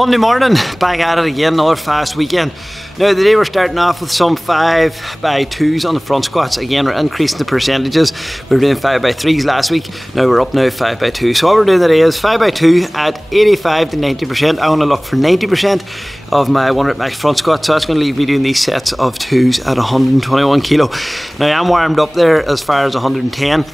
Monday morning, back at it again, another fast weekend. Now, today we're starting off with some 5 by 2s on the front squats. Again, we're increasing the percentages. We were doing 5 by 3s last week, now we're up now 5 by 2. So, what we're doing today is 5 by 2 at 85 to 90%. I want to look for 90% of my 1 rep max front squat, so that's going to leave me doing these sets of 2s at 121 kilo. Now, I'm warmed up there as far as 110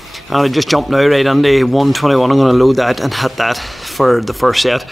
and I just jumped now right the 121. I'm going to load that and hit that for the first set.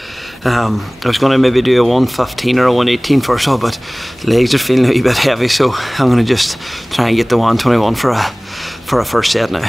Um, I was going to maybe do a 115 or a 118 first all, but legs are feeling a wee bit heavy, so I'm going to just try and get the 121 for a for a first set now.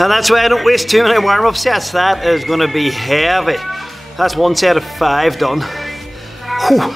And that's why I don't waste too many warm-up sets. That is going to be heavy. That's one set of five done. Whew.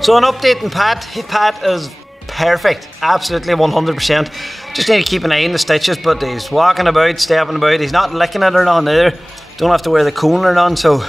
So an update on Pat. Pat is perfect. Absolutely 100%. Just need to keep an eye on the stitches, but he's walking about, stepping about. He's not licking it or none either. Don't have to wear the cone or none, so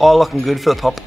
all looking good for the pup.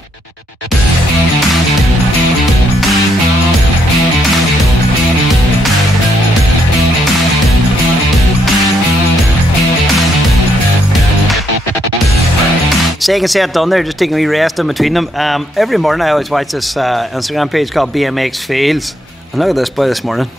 Second set done there, just taking a wee rest in between them. Um, every morning I always watch this uh, Instagram page called BMX Fails. And look at this boy this morning.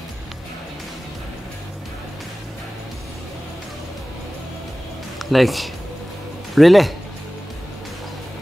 Like, really?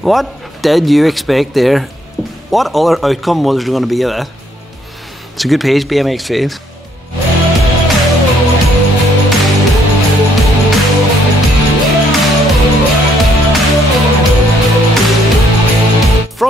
What did you expect there? What other outcome was there going to be of that? It's a good page, BMX Fails.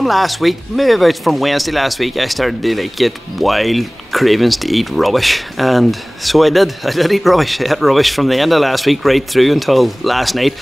From last week, maybe about from Wednesday last week, I started to like get wild cravings to eat rubbish, and so I did. I did eat rubbish. I ate rubbish from the end of last week right through until last night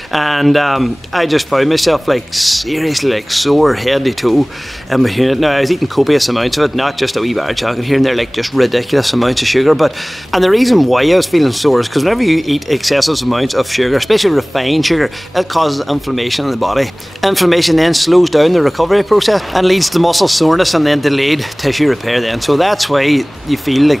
and um, I just found myself like seriously like sore head to toe in between it. Now I was eating copious amounts of it, not just a wee bar chocolate here and there, like just ridiculous amounts of sugar. But and the reason why I was feeling sore is because whenever you eat excessive amounts of sugar, especially refined sugar, it causes inflammation in the body. Inflammation then slows down the recovery process and leads to muscle soreness and then delayed tissue repair. Then so that's why you feel like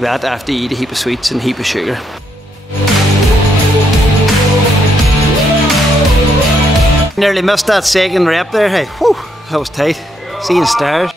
that after you eat a heap of sweets and a heap of sugar. Nearly missed that second rep there. Hey, whew, that was tight. Seeing stars.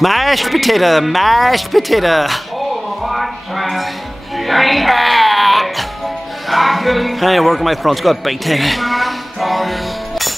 Mashed potato, mashed potato. I work on my front squat big time.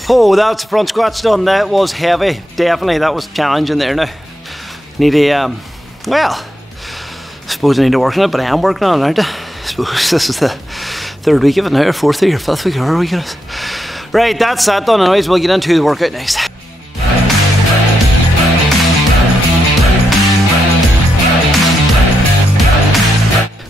Oh, that's front squats done. That was heavy. Definitely, that was challenging there now. Need a um, well, I suppose I need to work on it, but I am working on it, aren't I? I suppose this is the third week of it now, or fourth week, or fifth week, or week it is. Right, that's that done. Anyways, we'll get into the workout next.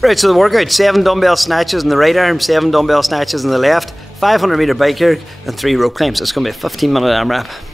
Right, so the workout seven dumbbell snatches in the right arm, seven dumbbell snatches in the left, 500 meter bike erg, and three rope climbs. It's going to be a 15 minute AMRAP.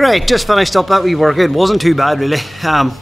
Right, just finished up that wee workout. Wasn't too bad really. Um,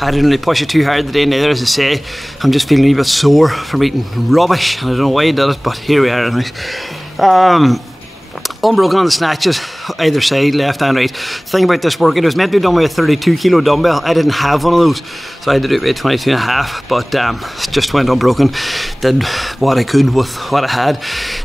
I didn't really push it too hard today neither, as I say. I'm just feeling a bit sore from eating rubbish, and I don't know why I did it, but here we are anyways. Um, unbroken on the snatches, either side, left and right. Thing about this workout, it was meant to be done with a 32 kilo dumbbell. I didn't have one of those, so I had to do it with 22 and a half, but um, just went unbroken. Did what I could with what I had.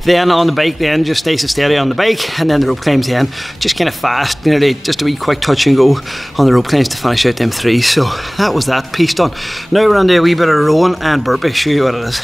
Then on the bike, then just nice and steady on the bike, and then the rope climbs then, just kind of fast, nearly just a wee quick touch and go on the rope climbs to finish out them three. So that was that piece done. Now we're on to a wee bit of rowing and burpee, show you what it is.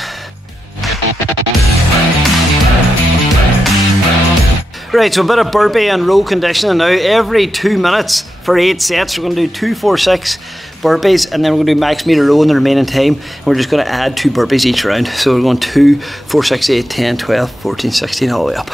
Right, so a bit of burpee and row conditioning now. Every two minutes for eight sets, we're going to do two, four, six burpees, and then we're going to do max meter row in the remaining time. And we're just going to add two burpees each round. So we're going two, four, six, eight, 10, 12, 14, 16, all the way up.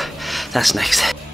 That's next.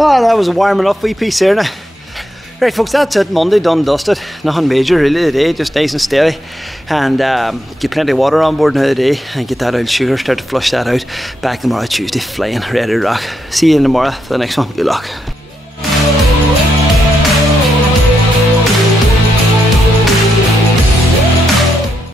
Oh, that was a warming up wee piece there now. Right, folks, that's it. Monday done, dusted. Nothing major really today, just nice and steady. And um, get plenty of water on board now today and get that old sugar, start to flush that out. Back tomorrow, Tuesday, flying, ready to rock. See you in tomorrow for the next one. Good luck.